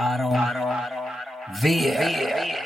I don't, I don't, I don't, I don't,